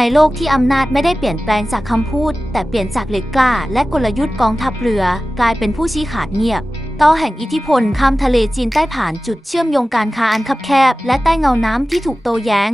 ในโลกที่อำนาจไม่ได้เปลี่ยนแปลงจากคำพูด แต่เปลี่ยนจากเหล็กกล้า และกลยุทธ์กองทัพเรือ กลายเป็นผู้ชี้ขาดเงียบต่อแห่งอิทธิพลข้ามทะเลจีนใต้ผ่านจุดเชื่อมโยงการค้าอันคับแคบ และใต้เงาน้ำที่ถูกโตแย้ง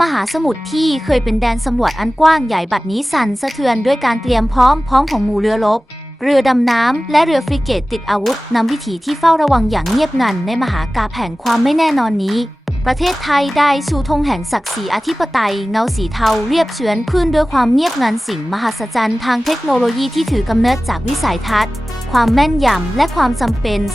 มหาสมุทรที่เคยเป็นแดนสำรวจอันกว้างใหญ่บัดนี้สั่นสะเทือนด้วยการเตรียมพร้อมพร้อมของหมู่เรือรบเรือดำน้ำและเรือฟริเกตติดอาวุธนำวิถีที่เฝ้าระวังอย่างเงียบงันในมหากาแห่งความไม่แน่นอนนี้ ประเทศไทยได้ชูธงแห่งศักดิ์ศรีอธิปไตยเงาสีเทาเรียบเฉือนขึ้นด้วยความเงียบงันสิ่งมหัศจรรย์ทางเทคโนโลยีที่ถือกำเนิดจากวิสัยทัศน์ ความแม่นยำและความจำเป็น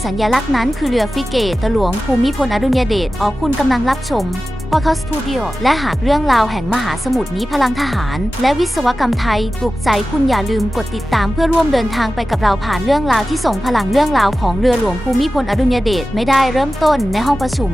สัญลักษณ์นั้นคือเรือฟริเกตตหลวงภูมิพลอดุลยเดชออกคุณกำลังรับชม พอทสตูดิโอและหากเรื่องราวแห่งมหาสมุทรนี้พลังทหาร และวิศวกรรมไทยปลุกใจคุณอย่าลืมกดติดตามเพื่อร่วมเดินทางไปกับเราผ่านเรื่องราวที่ส่งพลังเรื่องราวของเรือหลวงภูมิพลอดุลยเดชไม่ได้เริ่มต้นในห้องประชุม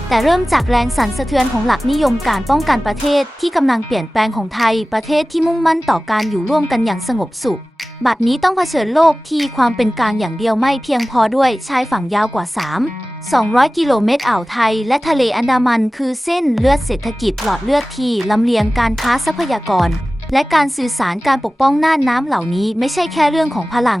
แต่เริ่มจากแรงสั่นสะเทือนของหลักนิยมการป้องกันประเทศที่กำลังเปลี่ยนแปลงของไทยประเทศที่มุ่งมั่นต่อการอยู่ร่วมกันอย่างสงบสุขบัดนี้ต้องเผชิญโลกที่ความเป็นกลางอย่างเดียวไม่เพียงพอด้วยชายฝั่งยาวกว่า 3 200 กิโลเมตรอ่าวไทย และทะเลอันดามันคือเส้นเลือดเศรษฐกิจหลอดเลือดที่ลำเลียงการค้าทรัพยากร และการสื่อสารการปกป้องน่านน้ำเหล่านี้ไม่ใช่แค่เรื่องของพลัง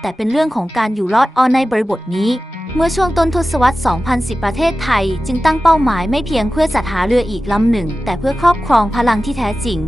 แต่เป็นเรื่องของการอยู่รอดออนในบริบทนี้ เมื่อช่วงต้นทศวรรษ 2010 ประเทศไทย จึงตั้งเป้าหมายไม่เพียงเพื่อจัดหาเรืออีกลำหนึ่ง แต่เพื่อครอบครองพลังที่แท้จริง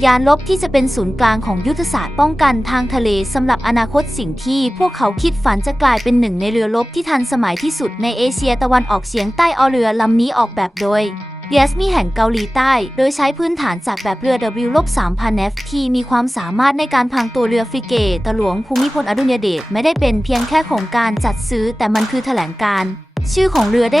ยานลบที่จะเป็นศูนย์กลางของยุทธศาสตร์ป้องกันทางทะเลสำหรับอนาคตสิ่งที่พวกเขาคิดฝันจะกลายเป็นหนึ่งในเรือรบที่ทันสมัยที่สุดในเอเชียตะวันออกเฉียงใต้เอาเรือลำนี้ออกแบบโดยเดียสมีแห่งเกาหลีใต้ โดยใช้พื้นฐานจากแบบเรือ W-3000F ที่มีความสามารถในการพังตัวเรือฟริเกตตหลวงภูมิพลอดุลยเดชไม่ได้เป็นเพียงแค่โครงการจัดซื้อแต่มันคือแถลงการ ชื่อของเรือได้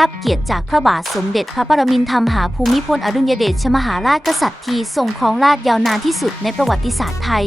รับเกียรติจากพระบาทสมเด็จพระปรมินทรมหาภูมิพลอดุลยเดชมหาราชกษัตริย์ที่ทรงครองราชยาวนานที่สุดในประวัติศาสตร์ไทย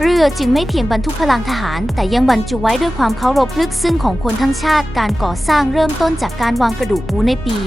เรือจึงไม่เพียงบรรทุกพลังทหาร แต่ยังบรรจุไว้ด้วยความเคารพลึกซึ้งของคนทั้งชาติ การก่อสร้างเริ่มต้นจากการวางกระดูกหมูในปี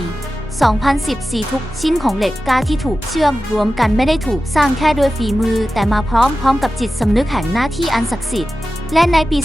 2014 ทุกชิ้นของเหล็กก้าที่ถูกเชื่อมรวมกันไม่ได้ถูกสร้างแค่ด้วยฝีมือ แต่มาพร้อมพร้อมกับจิตสำนึกแห่งหน้าที่อันศักดิ์สิทธิ์ และในปี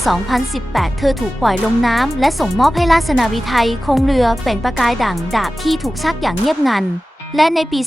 2018 เธอถูกปล่อยลงน้ำและส่งมอบให้ราชนาวีไทย คงเรือเป็นประกายด่างดาบที่ถูกชักอย่างเงียบงัน และในปี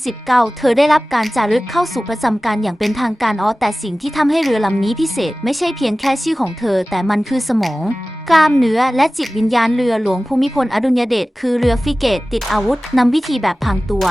2019 เธอได้รับการจารึกเข้าสู่ประจำการอย่างเป็นทางการอ๋อแต่สิ่งที่ทำให้เรือลำนี้พิเศษ ไม่ใช่เพียงแค่ชื่อของเธอ แต่มันคือสมอง กล้ามเนื้อและจิตวิญญาณเรือหลวงภูมิพลอดุลยเดชคือเรือฟิเกตติดอาวุธนำวิธีแบบพังตัว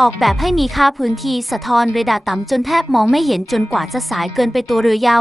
ออกแบบให้มีค่าพื้นที่สะท้อนเรดาร์ต่ำจนแทบมองไม่เห็นจนกว่าจะสายเกินไปตัวเรือยาว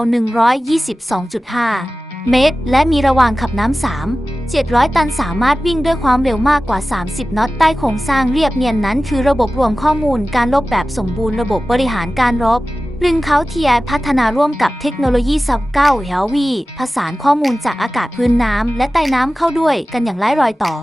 122.5 เมตร และมีระหว่างขับน้ำ3 700 ตันสามารถวิ่งด้วยความเร็วมากกว่า 30 น็อตใต้โครงสร้างเรียบเนียนนั้น คือระบบรวมข้อมูลการลบแบบสมบูรณ์ระบบบริหารการรบรึงเขาทีไอพัฒนาร่วมกับเทคโนโลยีซับเก้าเฮลวีผสานข้อมูลจากอากาศพื้นน้ำและใต้น้ำเข้าด้วยกันอย่างไร้รอยต่อ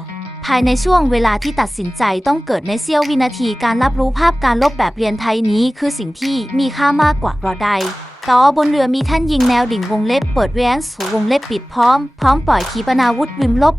ภายในช่วงเวลาที่ตัดสินใจต้องเกิดในเสี้ยววินาทีการรับรู้ภาพการลบแบบเรียนไทยนี้ คือสิ่งที่มีค่ามากกว่ารอใด ต่อบนเรือมีท่านยิงแนวดิ่งวงเล็บเปิดแวนส์วงเล็บปิดพร้อม พร้อมปล่อยขีปนาวุธวิมลบ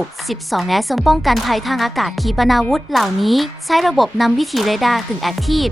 162แอสมป้องกันภัยทางอากาศขีปนาวุธเหล่านี้ ใช้ระบบนำวิถีเรดาร์กึ่งแอคทีฟ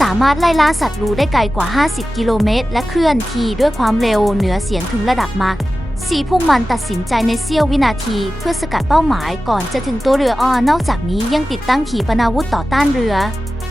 สามารถไล่ล่าสัตว์รู้ได้ไกลกว่า 50 กิโลเมตร และเคลื่อนที่ด้วยความเร็วเหนือเสียงถึงระดับมากสีพุ่งมันตัดสินใจในเสี้ยววินาที เพื่อสกัดเป้าหมายก่อนจะถึงตัวเรืออ้อนอกจากนี้ยังติดตั้งขีปนาวุธต่อต้านเรือ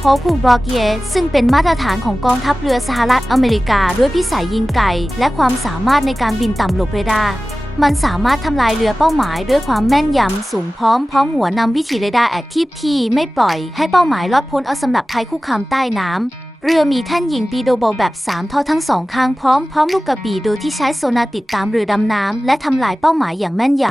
พอคูบรอกียซึ่งเป็นมาตรฐานของกองทัพเรือสหรัฐอเมริกา ด้วยพิสัยยิงไก่ และความสามารถในการบินต่ำหลบเรดาร์มันสามารถทำลายเรือเป้าหมายด้วยความแม่นยำสูงพร้อมพร้อมหัวนำวิถีเรดาร์แอคทีฟที่ไม่ปล่อยให้เป้าหมายลอดพ้นเอาสำหรับภัยคุกคามใต้น้ำเรือมีแท่นยิงปีโดโบแบบ 3 ท่อทั้งสองข้างพร้อมพร้อมลูกกระบี่โดยที่ใช้โซนาร์ติดตามเรือดำน้ำและทำลายเป้าหมายอย่างแม่นย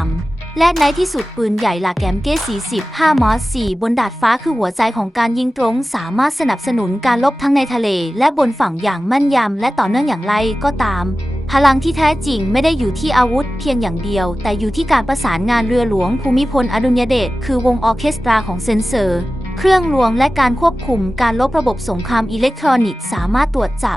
ำ และในที่สุดปืนใหญ่ลาแกมเก้40 5มอส4บนดาดฟ้าคือหัวใจของการยิงตรง สามารถสนับสนุนการลบทั้งในทะเล และบนฝั่งอย่างมั่นยำและต่อเนื่องอย่างไรก็ตาม พลังที่แท้จริงไม่ได้อยู่ที่อาวุธเพียงอย่างเดียว แต่อยู่ที่การประสานงานเรือหลวงภูมิพลอดุลยเดชคือวงออเคสตราของเซนเซอร์เครื่องลวงและการควบคุมการลบระบบสงครามอิเล็กทรอนิกส์สามารถตรวจจับ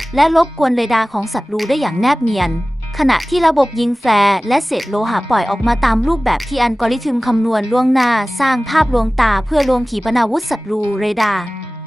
และลบกวนเรดาร์ของศัตรูได้อย่างแนบเนียน ขณะที่ระบบยิงแฟร์และเศษโลหะปล่อยออกมาตามรูปแบบที่อัลกอริทึมคำนวณล่วงหน้า สร้างภาพลวงตาเพื่อลวงขีปนาวุธศัตรูเรดาร์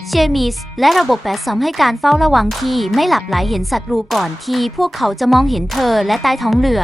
เชมิส และระบบแปดสอมให้การเฝ้าระวังที่ไม่หลับไหลเห็นศัตรูก่อนที่พวกเขาจะมองเห็นเธอและใต้ท้องเรือ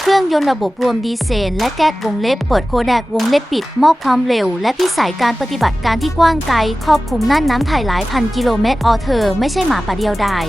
เครื่องยนต์ระบบรวมดีเซลและแก๊สวงเล็บเปิดโคแดกวงเล็บปิด มอบความเร็ว และพิสัยการปฏิบัติการที่กว้างไกลครอบคลุมน่านน้ำไทยหลายพันกิโลเมตรออเธอ ไม่ใช่หมาป่าเดียวดาย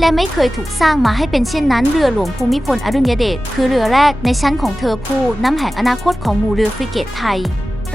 และไม่เคยถูกสร้างมาให้เป็นเช่นนั้นเรือหลวงภูมิพลอดุลยเดชคือเรือแรกในชั้นของเธอผู้นำแห่งอนาคตของหมู่เรือฟริเกตไทย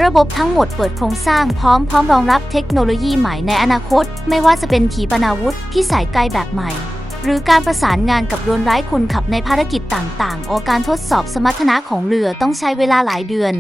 ระบบทั้งหมดเปิดโครงสร้างพร้อมพร้อมรองรับเทคโนโลยีใหม่ในอนาคต ไม่ว่าจะเป็นขีปนาวุธพิสัยไกลแบบใหม่ หรือการประสานงานกับรวนร้คนขับในภารกิจต่างๆ or การทดสอบสมรรถนะของเรือต้องใช้เวลาหลายเดือน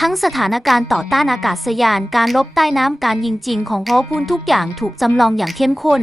ทั้งสถานการณ์ต่อต้านอากาศยาน การลบใต้น้ำการยิงจริงของพอพูนทุกอย่างถูกจำลองอย่างเข้มข้น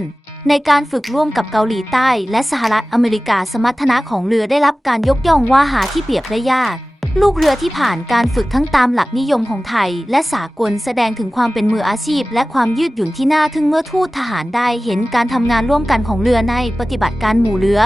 ในการฝึกร่วมกับเกาหลีใต้และสหรัฐอเมริกาสมรรถนะของเรือได้รับการยกย่องว่าหาที่เปรียบได้ยาก ลูกเรือที่ผ่านการฝึกทั้งตามหลักนิยมของไทย และสากลแสดงถึงความเป็นมืออาชีพ และความยืดหยุ่นที่น่าทึ่งเมื่อทูตทหารได้เห็นการทำงานร่วมกันของเรือในปฏิบัติการหมู่เรือ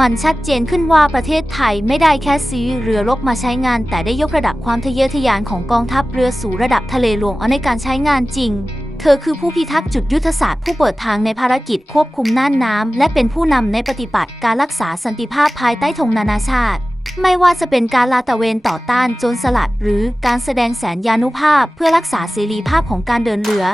มันชัดเจนขึ้นว่าประเทศไทยไม่ได้แค่ซื้อเรือรบมาใช้งาน แต่ได้ยกระดับความทะเยอทะยานของกองทัพเรือสู่ระดับทะเลหลวงเอาในการใช้งานจริง เธอคือผู้พิทักษ์จุดยุทธศาสตร์ผู้เปิดทางในภารกิจควบคุมน่านน้ำ และเป็นผู้นำในปฏิบัติการรักษาสันติภาพภายใต้ธงนานาชาติ ไม่ว่าจะเป็นการลาตะเวนต่อต้านโจรสลัด หรือการแสดงแสนยานุภาพ เพื่อรักษาเสรีภาพของการเดินเรือ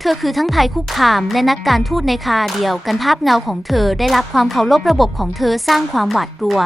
เธอคือทั้งภัยคุกคาม และนักการทูตในคาเดียวกันภาพเงาของเธอได้รับความเคารพระบบของเธอสร้างความหวาดกลัว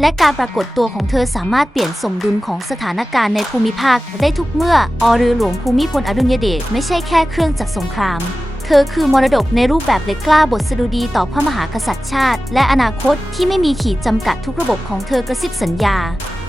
และการปรากฏตัวของเธอสามารถเปลี่ยนสมดุลของสถานการณ์ในภูมิภาคได้ทุกเมื่ออเรือหลวงภูมิพลอดุลยเดชไม่ใช่แค่เครื่องจักรสงคราม เธอคือมรดกในรูปแบบเล็กกล้าบทสดุดีต่อพระมหากษัตริย์ชาติ และอนาคตที่ไม่มีขีดจำกัดทุกระบบของเธอกระซิบสัญญา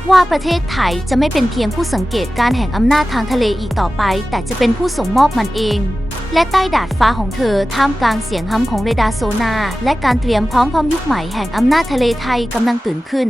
ว่าประเทศไทยจะไม่เป็นเพียงผู้สังเกตการแห่งอำนาจทางทะเลอีกต่อไป แต่จะเป็นผู้ส่งมอบมันเอง และใต้ดาดฟ้าของเธอท่ามกลางเสียงฮัมของเรดาร์โซนา และการเตรียมพร้อมพร้อมยุคใหม่แห่งอำนาจทะเลไทยกำลังตื่นขึ้น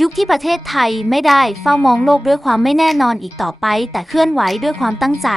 ยุคที่ประเทศไทยไม่ได้เฝ้ามองโลกด้วยความไม่แน่นอนอีกต่อไป แต่เคลื่อนไหวด้วยความตั้งใจ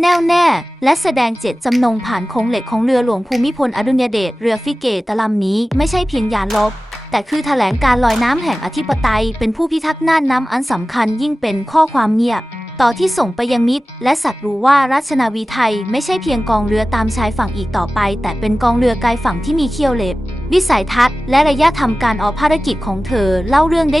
แน่วแน่ และแสดงเจตจำนงผ่านโครงเหล็กของเรือหลวงภูมิพลอดุลยเดชเรือฟิเกตลำนี้ไม่ใช่เพียงยานลบแต่คือแถลงการลอยน้ำแห่งอธิปไตย เป็นผู้พิทักษ์น่านน้ำอันสำคัญยิ่งเป็นข้อความเงียบ ต่อที่ส่งไปยังมิตร และสัตว์รู้ว่าราชนาวีไทยไม่ใช่เพียงกองเรือตามชายฝั่งอีกต่อไป แต่เป็นกองเรือไกลฝั่งที่มีเขี้ยวเล็บ วิสัยทัศน์และระยะทำการออกภารกิจของเธอเล่าเรื่องได้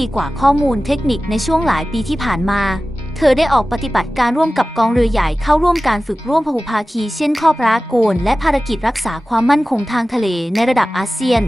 ดีกว่าข้อมูลเทคนิคในช่วงหลายปีที่ผ่านมา เธอได้ออกปฏิบัติการร่วมกับกองเรือใหญ่เข้าร่วมการฝึกร่วมพหุภาคีเช่นข้อปราโกนและภารกิจรักษาความมั่นคงทางทะเลในระดับอาเซียน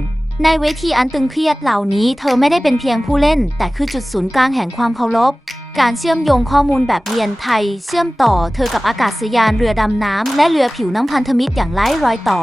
ในเวทีอันตึงเครียดเหล่านี้เธอไม่ได้เป็นเพียงผู้เล่น แต่คือจุดศูนย์กลางแห่งความเคารพ การเชื่อมโยงข้อมูลแบบเรียนไทย เชื่อมต่อเธอกับอากาศยานเรือดำน้ำและเรือผิวน้ำพันธมิตรอย่างไร้รอยต่อ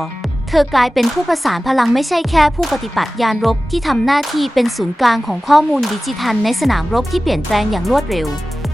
เธอกลายเป็นผู้ประสานพลังไม่ใช่แค่ผู้ปฏิบัติยานรบที่ทำหน้าที่เป็นศูนย์กลางของข้อมูลดิจิทัลในสนามรบที่เปลี่ยนแปลงอย่างรวดเร็ว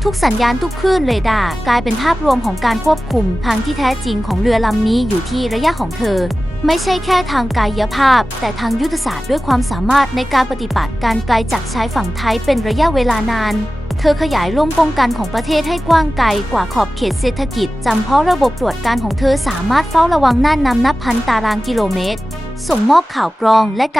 ทุกสัญญาณทุกคลื่นเรดาร์กลายเป็นภาพรวมของการควบคุมทางที่แท้จริงของเรือลำนี้อยู่ที่ระยะของเธอไม่ใช่แค่ทางกายภาพ แต่ทางยุทธศาสตร์ด้วยความสามารถในการปฏิบัติการไกลจากชายฝั่งไทยเป็นระยะเวลานาน เธอขยายร่มป้องกันของประเทศให้กว้างไกลกว่าขอบเขตเศรษฐกิจจำเพาะระบบตรวจการของเธอสามารถเฝ้าระวังน่านน้ำนับพันตารางกิโลเมตร ส่งมอบข่าวกรองและก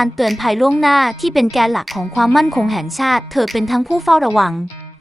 ารเตือนภัยล่วงหน้าที่เป็นแกนหลักของความมั่นคงแห่งชาติ เธอเป็นทั้งผู้เฝ้าระวัง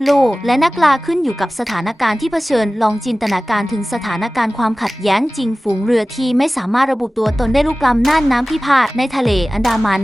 โลกและนักลาขึ้นอยู่กับสถานการณ์ที่เผชิญ ลองจินตนาการถึงสถานการณ์ความขัดแย้งจริงฝูงเรือที่ไม่สามารถระบุตัวตนได้ลุกล้ำน่านน้ำพิพาทในทะเลอันดามัน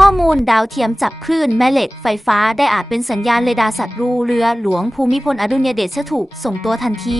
ข้อมูลดาวเทียมจับคลื่นแม่เหล็กไฟฟ้าได้อาจเป็นสัญญาณเรดาร์ศัตรูเรือหลวงภูมิพลอดุลยเดชถูกส่งตัวทันที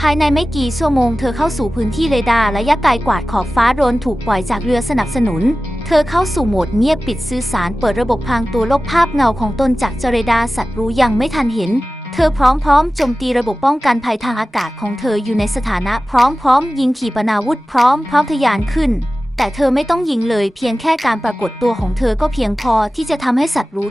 ภายในไม่กี่ชั่วโมงเธอเข้าสู่พื้นที่เรดาร์ระยะไกลกวาดขอบฟ้าโดนถูกปล่อยจากเรือสนับสนุน เธอเข้าสู่โหมดเงียบปิดสื่อสารเปิดระบบพรางตัวลบภาพเงาของตนจากจเรดาร์ศัตรูยังไม่ทันเห็นเธอพร้อมๆโจมตีระบบป้องกันภัยทางอากาศของเธออยู่ในสถานะพร้อมๆยิงขีปนาวุธพร้อมพร้อมทะยานขึ้น แต่เธอไม่ต้องยิงเลยเพียงแค่การปรากฏตัวของเธอก็เพียงพอที่จะทำให้สัตว์รู้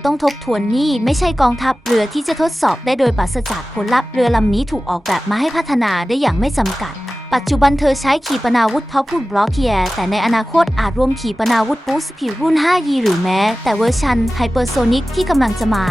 ต้องทบทวนนี่ ไม่ใช่กองทัพเรือที่จะทดสอบได้โดยปราศจากผลลัพธ์เรือลำนี้ถูกออกแบบมาให้พัฒนาได้อย่างไม่จำกัด ปัจจุบันเธอใช้ขีปนาวุธเพาะพูดบล็อกเกียร์แต่ในอนาคตอาจรวมขีปนาวุธบูสผิวรุ่น5 y หรือแม้ แต่เวอร์ชันไฮเปอร์โซนิกที่กำลังจะมา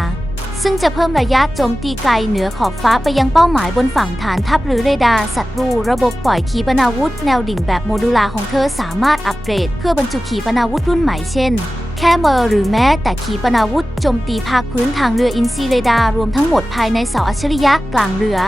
ซึ่งจะเพิ่มระยะโจมตีไกลเหนือขอบฟ้าไปยังเป้าหมายบนฝั่งฐานทัพหรือเรดาร์ศัตรู ระบบปล่อยขีปนาวุธแนวดิ่งแบบโมดูลาของเธอสามารถอัปเกรด เพื่อบรรจุขีปนาวุธรุ่นใหม่เช่น แค่เมอร์หรือแม้แต่ขีปนาวุธโจมตีภาคพื้นทางเรืออินซีเรดาร์รวมทั้งหมดภายในเสาอัจฉริยะกลางเรือ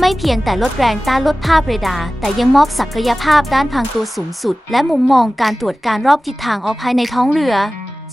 ไม่เพียงแต่ลดแรงต้านลดภาพเรดาร์แต่ยังมอบศักยภาพด้านพรางตัวสูงสุด และมุมมองการตรวจการรอบทิศทางออกภายในท้องเรือ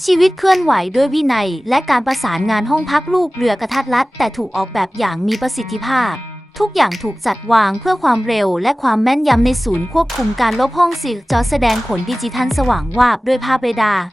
ชีวิตเคลื่อนไหวด้วยวินัย และการประสานงานห้องพักลูกเรือกระทัดรัด แต่ถูกออกแบบอย่างมีประสิทธิภาพ ทุกอย่างถูกจัดวางเพื่อความเร็ว และความแม่นยำในศูนย์ควบคุมการลบห้องสื่อจอแสดงผลดิจิทัลสว่างวาบด้วยภาพเรดาร์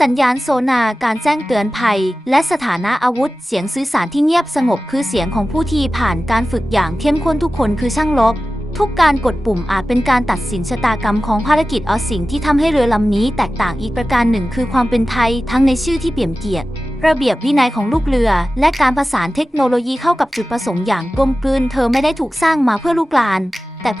สัญญาณโซนาการแจ้งเตือนภัย และสถานะอาวุธ เสียงสื่อสารที่เงียบสงบคือเสียงของผู้ที่ผ่านการฝึกอย่างเข้มข้นทุกคนคือช่างลบ ทุกการกดปุ่มอาจเป็นการตัดสินชะตากรรมของภารกิจเอสิ่งที่ทำให้เรือลำนี้แตกต่างอีกประการหนึ่ง คือความเป็นไทยทั้งในชื่อที่เปี่ยมเกียรติ ระเบียบวินัยของลูกเรือ และการประสานเทคโนโลยีเข้ากับจุดประสงค์อย่างกลมกลืน เธอไม่ได้ถูกสร้างมาเพื่อลูกหลาน แต่เ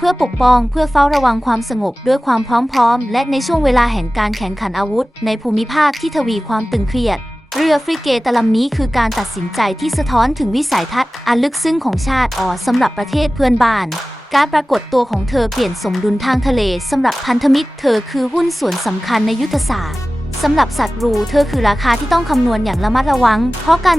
พื่อปกป้องเพื่อเฝ้าระวังความสงบด้วยความพร้อมๆและในช่วงเวลาแห่งการแข่งขันอาวุธ ในภูมิภาคที่ทวีความตึงเครียดเรือฟริเกตลำนี้คือการตัดสินใจที่สะท้อนถึงวิสัยทัศน์อันลึกซึ้งของชาติออสำหรับประเทศเพื่อนบ้าน การปรากฏตัวของเธอเปลี่ยนสมดุลทางทะเลสำหรับพันธมิตร เธอคือหุ้นส่วนสำคัญในยุทธศาสตร์สำหรับสัตว์รูเธอคือราคาที่ต้องคำนวณอย่างระมัดระวัง เพราะการ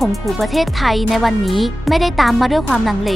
ข่มขู่ประเทศไทยในวันนี้ไม่ได้ตามมาด้วยความลังเล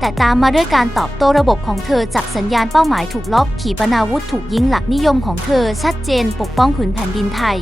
แต่ตามมาด้วยการตอบโต้ระบบของเธอจากสัญญาณเป้าหมายถูกล็อกขีปนาวุธถูกยิงหลักนิยมของเธอชัดเจนปกป้องผืนแผ่นดินไทย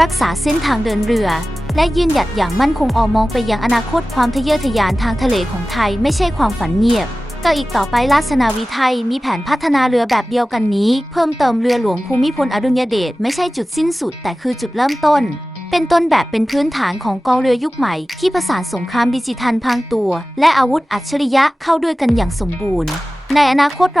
รักษาเส้นทางเดินเรือ และยืนหยัดอย่างมั่นคงออมองไปยังอนาคตความทะเยอทะยานทางทะเลของไทยไม่ใช่ความฝันเงียบ ก็อีกต่อไปราชนาวีไทยมีแผนพัฒนาเรือแบบเดียวกันนี้ เพิ่มเติมเรือหลวงภูมิพลอดุลยเดชไม่ใช่จุดสิ้นสุด แต่คือจุดเริ่มต้น เป็นต้นแบบเป็นพื้นฐานของกองเรือยุคใหม่ ที่ผสานสงครามดิจิทัลพรางตัว และอาวุธอัจฉริยะเข้าด้วยกันอย่างสมบูรณ์ในอนาคตเ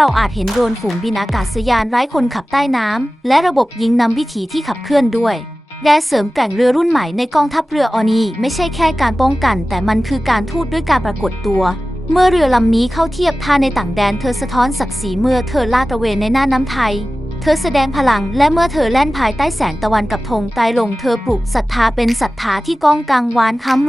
ราอาจเห็นโดรนฝูงบินอากาศยานไร้คนขับใต้น้ำและระบบยิงนำวิถีที่ขับเคลื่อนด้วยและเสริมแก่งเรือรุ่นใหม่ในกองทัพเรือออนีไม่ใช่แค่การป้องกัน แต่มันคือการทูตด้วยการปรากฏตัว เมื่อเรือลำนี้เข้าเทียบท่าในต่างแดนเธอสะท้อนศักดิ์ศรีเมื่อเธอลาดตระเวนในหน้าน้ำไทย เธอแสดงพลังและเมื่อเธอแล่นภายใต้แสงตะวันกับธงใต้ลงเธอปลูกศรัทธาเป็นศรัทธาที่ก้องกังวานค้ำ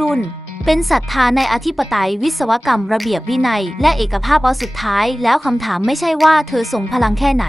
รุ่น เป็นศรัทธาในอธิปไตยวิศวกรรมระเบียบวินัย และเอกภาพเอาสุดท้าย แล้วคำถามไม่ใช่ว่าเธอส่งพลังแค่ไหน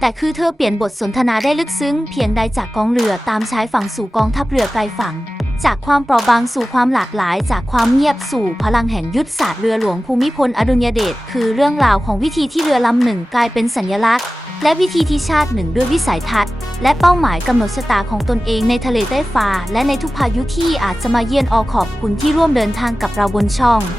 แต่คือเธอเปลี่ยนบทสนทนาได้ลึกซึ้ง เพียงใดจากกองเรือตามชายฝั่งสู่กองทัพเรือไกลฝั่ง จากความเปราะบางสู่ความหลากหลาย จากความเงียบสู่พลังแห่งยุทธศาสตร์เรือหลวงภูมิพลอดุลยเดชคือเรื่องราวของวิธีที่เรือลำหนึ่งกลายเป็นสัญลักษณ์ และวิธีที่ชาติหนึ่งด้วยวิสัยทัศน์ และเป้าหมายกำหนดชะตาของตนเองในทะเลใต้ฟ้า และในทุกพายุที่อาจจะมาเยือนออขอบคุณที่ร่วมเดินทางกับเราบนช่อง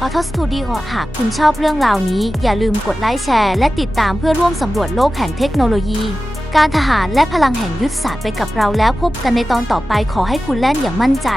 ออทสตูดิโอหากคุณชอบเรื่องราวนี้ อย่าลืมกดไลค์แชร์และติดตามเพื่อร่วมสำรวจโลกแห่งเทคโนโลยี การทหารและพลังแห่งยุทธศาสตร์ไปกับเราแล้วพบกันในตอนต่อไปขอให้คุณแล่นอย่างมั่นใจ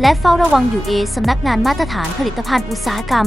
และเฝ้าระวังอยู่เอสำนักงานมาตรฐานผลิตภัณฑ์อุตสาหกรรม